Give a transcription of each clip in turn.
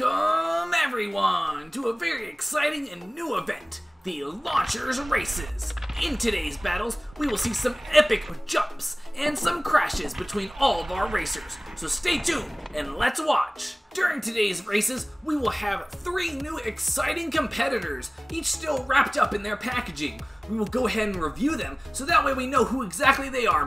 Welcome, everyone, to a very exciting and new event the Launchers Races. In today's battles, we will see some epic jumps and some crashes between all of our racers. So stay tuned and let's watch. During today's races, we will have three new exciting competitors, each still wrapped up in their packaging. We will go ahead and review them so that way we know who exactly they are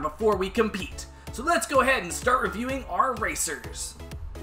before we compete. So let's go ahead and start reviewing our racers.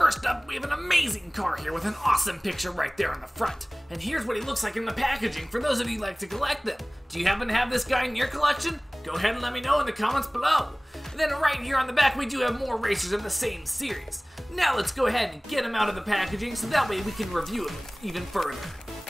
First up, we have an amazing car here with an awesome picture right there on the front. And here's what he looks like in the packaging for those of you who like to collect them. Do you happen to have this guy in your collection? Go ahead and let me know in the comments below. And then right here on the back, we do have more racers of the same series. Now let's go ahead and get them out of the packaging so that way we can review them even further.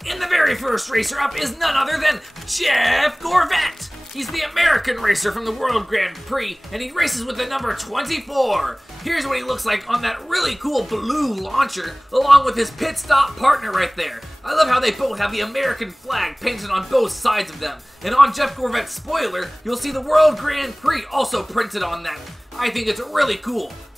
In the very first racer up is none other than Jeff Gorvette. He's the American racer from the World Grand Prix, and he races with the number 24. Here's what he looks like on that really cool blue launcher, along with his pit stop partner right there. I love how they both have the American flag painted on both sides of them. And on Jeff Gorvette's spoiler, you'll see the World Grand Prix also printed on that. I think it's really cool.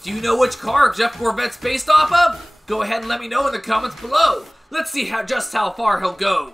Do you know which car Jeff Gorvette's based off of? Go ahead and let me know in the comments below. Let's see how just how far he'll go.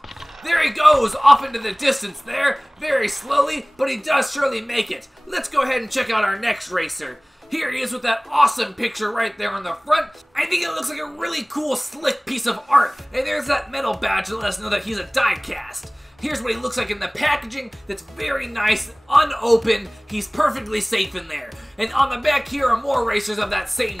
There he goes, off into the distance there, very slowly, but he does surely make it. Let's go ahead and check out our next racer. Here he is with that awesome picture right there on the front. I think it looks like a really cool, slick piece of art. And there's that metal badge to let us know that he's a die cast. Here's what he looks like in the packaging that's very nice, unopened. He's perfectly safe in there. And on the back here are more racers of that same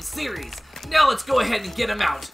series. Now let's go ahead and get him out.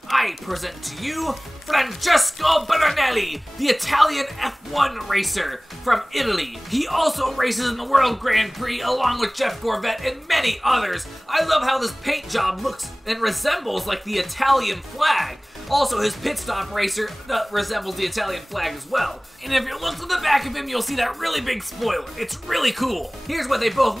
I present to you Francesco Baronelli, the Italian F1 racer from Italy. He also races in the World Grand Prix along with Jeff Gorvette and many others. I love how this paint job looks and resembles like the Italian flag. Also, his pit stop racer uh, resembles the Italian flag as well. And if you look to the back of him, you'll see that really big spoiler. It's really cool. Here's what they both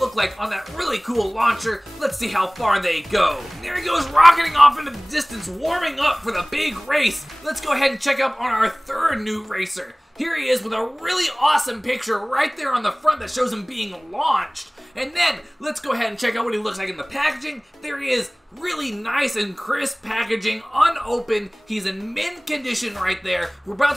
look like on that really cool launcher. Let's see how far they go. There he goes rocketing off into the distance, warming up for the big race. Let's go ahead and check up on our third new racer. Here he is with a really awesome picture right there on the front that shows him being launched. And then, let's go ahead and check out what he looks like in the packaging. There he is, really nice and crisp packaging, unopened. He's in mint condition right there. We're about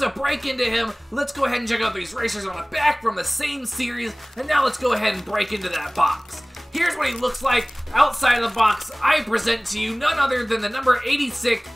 to break into him. Let's go ahead and check out these racers on the back from the same series. And now let's go ahead and break into that box. Here's what he looks like outside of the box. I present to you none other than the number 86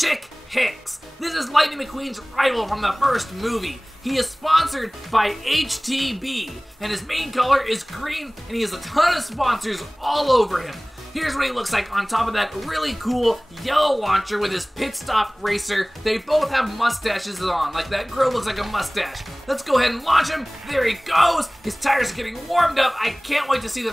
Chick Hicks. This is Lightning McQueen's rival from the first movie. He is sponsored by HTB, and his main color is green, and he has a ton of sponsors all over him. Here's what he looks like on top of that really cool yellow launcher with his pit stop racer. They both have mustaches on, like that grill looks like a mustache. Let's go ahead and launch him. There he goes. His tires are getting warmed up. I can't wait to see the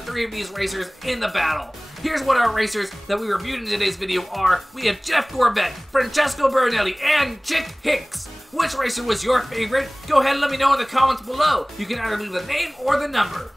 three of these racers in the battle. Here's what our racers that we reviewed in today's video are. We have Jeff Gorvette, Francesco Baronelli, and Chick Hicks. Which racer was your favorite? Go ahead and let me know in the comments below. You can either leave the name or the number.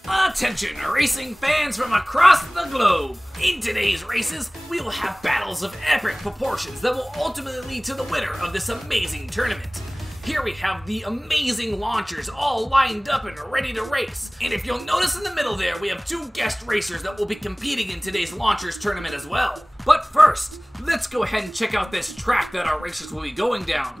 Attention, racing fans from across the globe! In today's races, we will have battles of epic proportions that will ultimately lead to the winner of this amazing tournament. Here we have the amazing launchers all lined up and ready to race. And if you'll notice in the middle there, we have two guest racers that will be competing in today's launchers tournament as well. But first, let's go ahead and check out this track that our racers will be going down.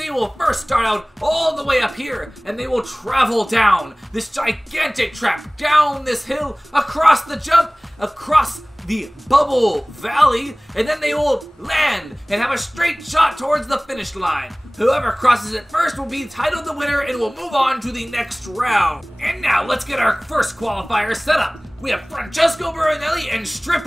They will first start out all the way up here, and they will travel down this gigantic track, down this hill, across the jump, across the Bubble Valley, and then they will land and have a straight shot towards the finish line. Whoever crosses it first will be titled the winner and will move on to the next round. And now let's get our first qualifier set up. We have Francesco Baronelli and Strip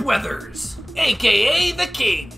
Weathers, aka the King.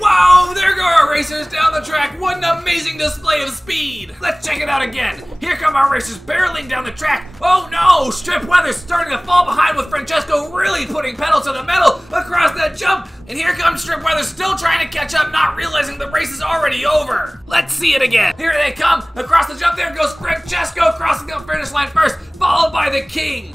Wow, there go our racers down the track. What an amazing display of speed. Let's check it out again. Here come our racers barreling down the track. Oh no, Strip Weather's starting to fall behind with Francesco really putting pedal to the metal across that jump. And here comes Strip Weather still trying to catch up, not realizing the race is already over. Let's see it again. Here they come. Across the jump, there goes Francesco crossing the finish line first, followed by the King.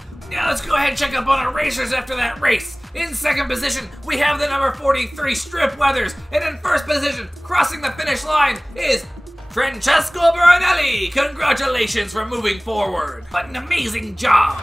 Now let's go ahead and check up on our racers after that race. In second position, we have the number 43 Strip Weathers. And in first position, crossing the finish line, is Francesco Baronelli. Congratulations for moving forward. But an amazing job.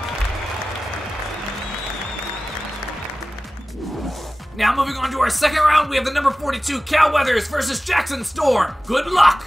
Now moving on to our second round, we have the number 42 Cal Weathers versus Jackson Storm. Good luck!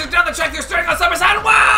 Our down the track. They're starting on side side. Wow!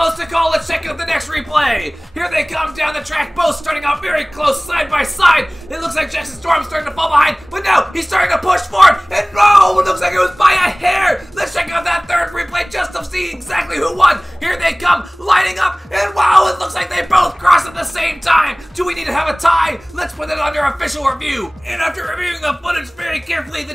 Close to call. Let's check out the next replay. Here they come down the track, both starting out very close, side by side. It looks like Jackson Storm's starting to fall behind, but now he's starting to push forward. And no, it looks like it was by a hair. Let's check out that third replay just to see exactly who won. Here they come, lining up, and wow, it looks like they both crossed at the same time. Do we need to have a tie? Let's put it under official review. And after reviewing the footage very carefully, the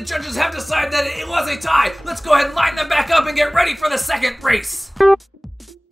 judges have decided that it was a tie. Let's go ahead and line them back up and get ready for the second race.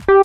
And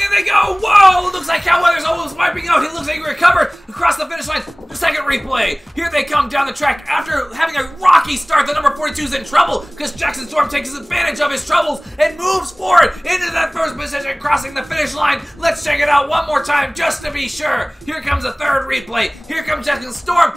then they go, whoa! Looks like Cal Weathers almost wiping out. He looks like he recovered across the finish line. The second replay. Here they come down the track after having a rocky start. The number 42 is in trouble because Jackson Storm takes advantage of his troubles and moves forward into that first position, crossing the finish line. Let's check it out one more time just to be sure. Here comes the third replay. Here comes Jackson Storm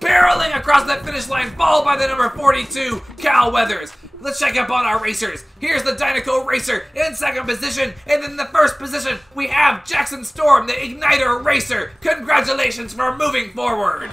barreling across that finish line, followed by the number 42, Cal Weathers. Let's check up on our racers. Here's the Dinoco Racer in second position, and in the first position, we have Jackson Storm, the Igniter Racer. Congratulations for moving forward.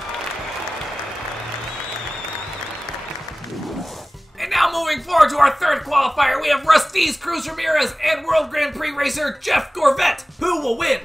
And now moving forward to our third qualifier, we have Rust-eze Cruz Ramirez and World Grand Prix racer Jeff Gorvette. Who will win?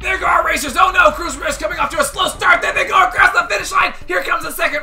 There go our racers. Oh no, Cruz Ramirez coming off to a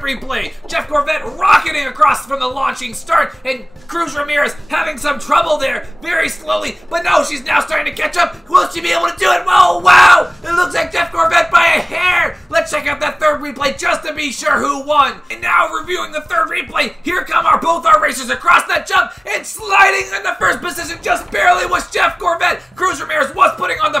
replay. Jeff Gorvette rocketing across from the launching start. And Cruz Ramirez having some trouble there. Very slowly. But no, she's now starting to catch up. Will she be able to do it? Oh, wow. It looks like Jeff Gorvette by a hair. Let's check out that third replay just to be sure who won. And now reviewing the third replay. Here come our both our racers across that jump. And sliding in the first position just barely was Jeff Gorvette. Cruz Ramirez was putting on the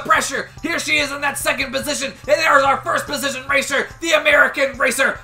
pressure. Here she is in that second position. And there's our first position racer, the American racer.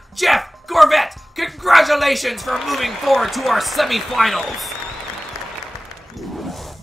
Congratulations for moving forward to our semifinals.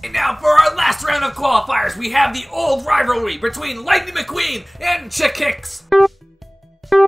And now for our last round of qualifiers, we have the old rivalry between Lightning McQueen and Chick Hicks. What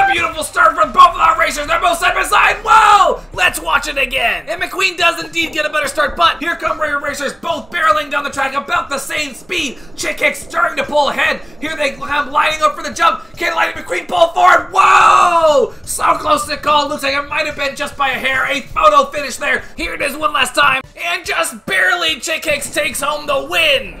a beautiful start from both of our racers. They're both side by side. Whoa! Let's watch it again. And McQueen does indeed get a better start, but here come Rare Racers both barreling down the track about the same speed. Chick Hicks starting to pull ahead. Here they come lining up for the jump. Can Lightning McQueen pull forward? Whoa! So close to call. Looks like it might have been just by a hair. A photo finish there. Here it is one last time. And just barely Chick Hicks takes home the win.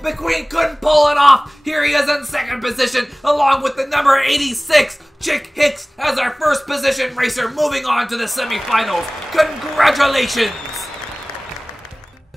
McQueen couldn't pull it off. Here he is in second position, along with the number 86, Chick Hicks, as our first position racer moving on to the semifinals. Congratulations!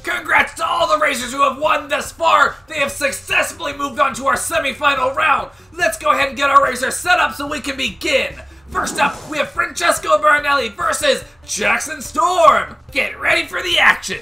Congrats to all the racers who have won thus far. They have successfully moved on to our semifinal round. Let's go ahead and get our racer set up so we can begin. First up, we have Francesco Baronelli versus Jackson Storm. Get ready for the action.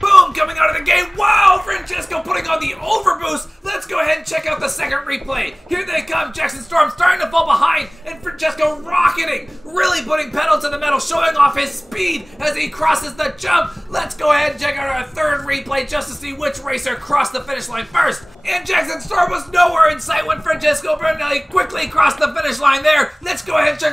Boom! Coming out of the gate. Wow! Francesco putting on the overboost. Let's go ahead and check out the second replay. Here they come. Jackson Storm starting to fall behind. And Francesco rocketing. Really putting pedal to the metal, showing off his speed as he crosses the jump. Let's go ahead and check out our third replay just to see which racer crossed the finish line first. And Jackson Storm was nowhere in sight when Francesco Brunelli quickly crossed the finish line there. Let's go ahead and check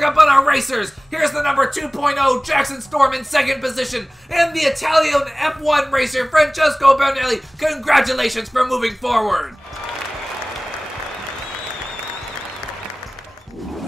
up on our racers. Here's the number 2.0 Jackson Storm in second position. And the Italian F1 racer Francesco Brunelli. Congratulations for moving forward.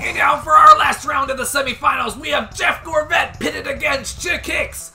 And now for our last round of the semifinals, we have Jeff Gorvette pitted against Chick Hicks.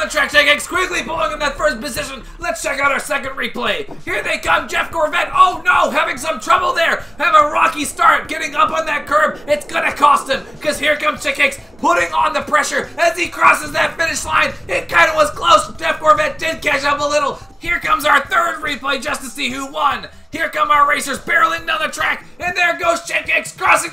The track, quickly pulling in that first position. Let's check out our second replay. Here they come, Jeff Gorvette. Oh no, having some trouble there. Have a rocky start, getting up on that curb. It's gonna cost him, because here comes Chick Hicks putting on the pressure as he crosses that finish line. It kind of was close. Jeff Gorvette did catch up a little. Here comes our third replay just to see who won. Here come our racers barreling down the track, and there goes Hicks crossing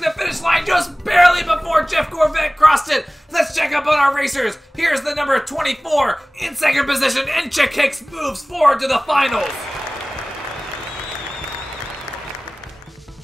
the finish line just barely before Jeff Gorvette crossed it. Let's check up on our racers. Here's the number 24 in second position, and Hicks moves forward to the finals.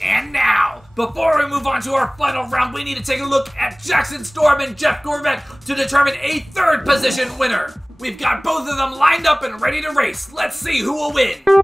And now, before we move on to our final round, we need to take a look at Jackson Storm and Jeff Gorvette to determine a third position winner. We've got both of them lined up and ready to race. Let's see who will win.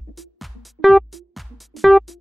Thank you.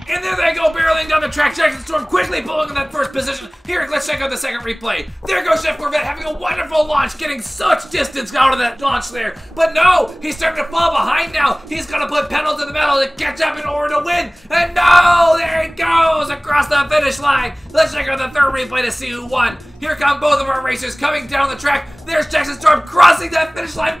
And there they go, barreling down the track. Jackson Storm quickly pulling in that first position. Here, let's check out the second replay. There goes Jeff Gorvette having a wonderful launch, getting such distance out of that launch there. But no, he's starting to fall behind now. He's going to put pedal to the metal to catch up in order to win. And no, there he goes across the finish line. Let's check out the third replay to see who won. Here come both of our racers coming down the track. There's Jackson Storm crossing that finish line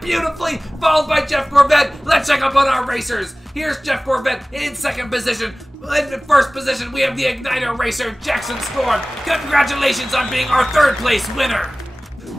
beautifully, followed by Jeff Gorvette. Let's check up on our racers. Here's Jeff Gorvette in second position. In first position, we have the Igniter racer, Jackson Storm. Congratulations on being our third place winner.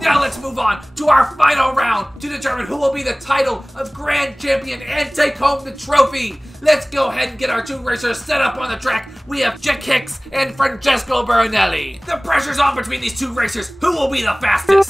Now let's move on to our final round to determine who will be the title of Grand Champion and take home the trophy. Let's go ahead and get our two racers set up on the track. We have Chick Hicks and Francesco Baronelli. The pressure's on between these two racers. Who will be the fastest?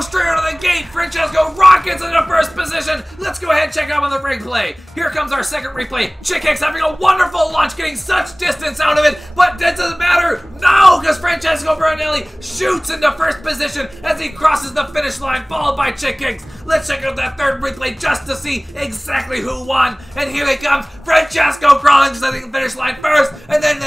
Straight out of the gate, Francesco rockets into first position. Let's go ahead and check out on the replay. Here comes our second replay. Chick Hicks having a wonderful launch, getting such distance out of it, but that doesn't matter. No, because Francesco Baronelli shoots into first position as he crosses the finish line, followed by Chick Hicks. Let's check out that third replay just to see exactly who won. And here it comes, Francesco crawling to the finish line first, and then the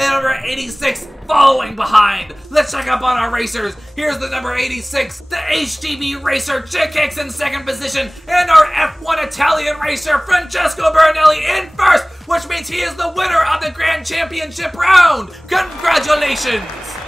number 86 following behind. Let's check up on our racers. Here's the number 86, the HTB racer Chick Hicks in second position, and our F1 Italian racer Francesco Bernelli in first, which means he is the winner of the Grand Championship round. Congratulations!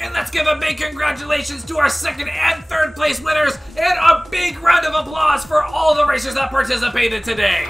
And let's give a big congratulations to our second and third place winners, and a big round of applause for all the racers that participated today.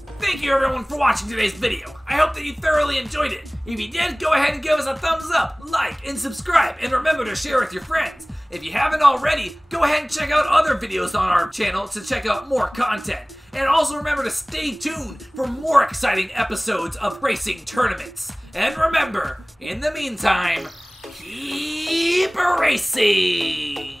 Thank you everyone for watching today's video. I hope that you thoroughly enjoyed it. If you did, go ahead and give us a thumbs up, like, and subscribe, and remember to share with your friends. If you haven't already, go ahead and check out other videos on our channel to check out more content. And also remember to stay tuned for more exciting episodes of racing tournaments. And remember, in the meantime, keep racing!